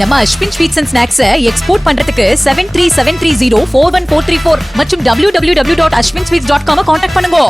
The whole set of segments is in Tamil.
நம்ம அஸ்வின் ஸ்வீட்ஸ் அண்ட் ஸ்நாக்ஸை எக்ஸ்போர்ட் பண்றதுக்கு seven three seven three zero four one four three four மற்றும் W W W dot Aswin sweets dot com contact பண்ணுங்க.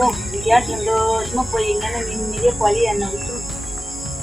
ஓ விளையாட்டு சந்தோஷமா போய் எங்கன்னா நிம்மதியா பழி என்னை விட்டு.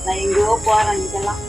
நான் எங்கேயோ போறேன் இதெல்லாம்.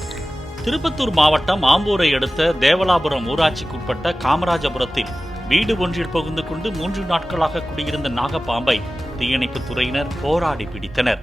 திருப்பத்தூர் மாவட்டம் ஆம்பூரை அடுத்த தேவலாபுரம் ஊராட்சிக்குட்பட்ட காமராஜபுரத்தில் வீடு ஒன்றில் புகுந்து கொண்டு மூன்று நாட்களாக குடியிருந்த நாகப்பாம்பை தீயணைப்பு துறையினர் போராடி பிடித்தனர்.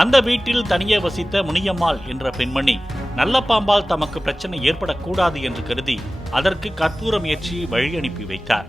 அந்த வீட்டில் தனியே வசித்த முனியம்மாள் என்ற பெண்மணி நல்ல பாம்பால் தமக்கு பிரச்சனை ஏற்படக்கூடாது என்று கருதி அதற்கு கற்பூரம் ஏற்றி வழி அனுப்பி வைத்தார்.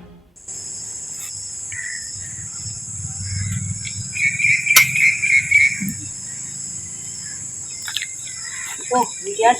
ஓ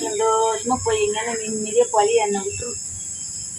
சந்தோஷமா போய் எங்கன்னா நிம்மதியா பழி என்னை விட்டு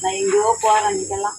நான் எங்கேயோ போறேன் இதெல்லாம்